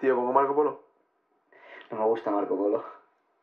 Tío, pongo Marco Polo. No me gusta Marco Polo.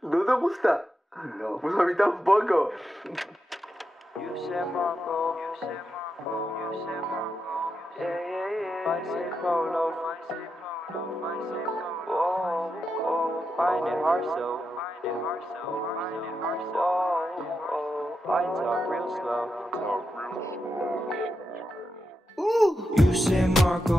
¿No te gusta? No. Pues a mí tampoco. You say Marco, you say Marco, you say Marco. Yeah, yeah, yeah.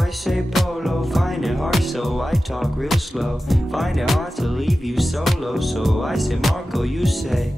I say say say so I talk real slow. Find it hard to leave you solo, so I say Marco, you say.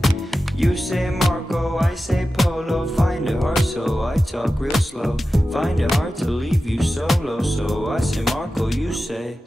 You say Marco, I say Polo. Find it hard, so I talk real slow. Find it hard to leave you solo, so I say Marco, you say.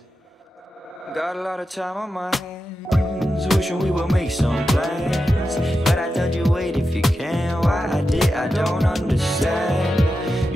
Got a lot of time on my hands. Wishing we would make some plans. But I told you wait if you can. Why I did, I don't understand.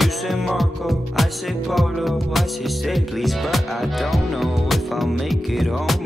You say Marco, I say Polo. I say stay please, but I don't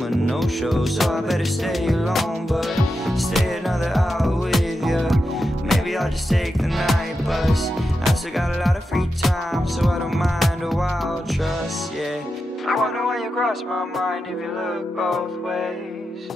it home or no show. So I better stay alone, but stay another hour with ya. Maybe I'll just take the night bus. I still got a lot of free time, so I don't mind a wild trust, yeah. I wonder why you cross my mind if you look both ways.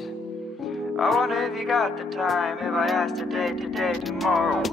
I wonder if you got the time if I ask today, today, tomorrow.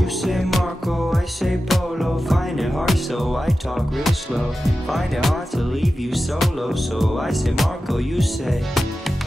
You say Marco, I say Polo. Find it hard, so I talk slow. Find it hard to leave you solo, so I say Marco, you say.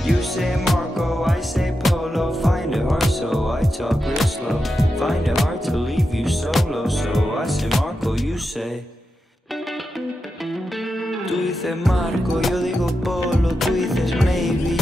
You say Marco, I say Polo. Find it hard, so I talk real slow. Find it hard to leave you solo, so I say Marco, you say. Tú dices Marco, yo digo Polo, tú dices maybe,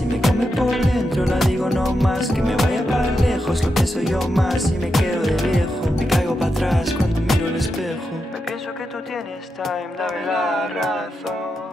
y me come por dentro, la digo no más, que me vaya para lejos, lo pienso yo más. Y me quedo de viejo, me caigo para atrás cuando miro el espejo. Me pienso que tú tienes time, dame la razón.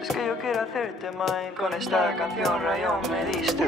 Es que yo quiero hacerte mine con esta canción rayón me diste.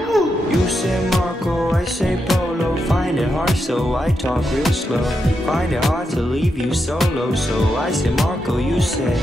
You say Marco, I say Polo Find it hard so I talk real slow. Find it hard to leave you solo So I say Marco, you say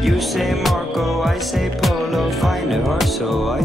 You say Marco,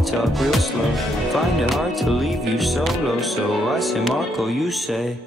talk real slow. Find it hard to leave you solo. So I say Marco, you say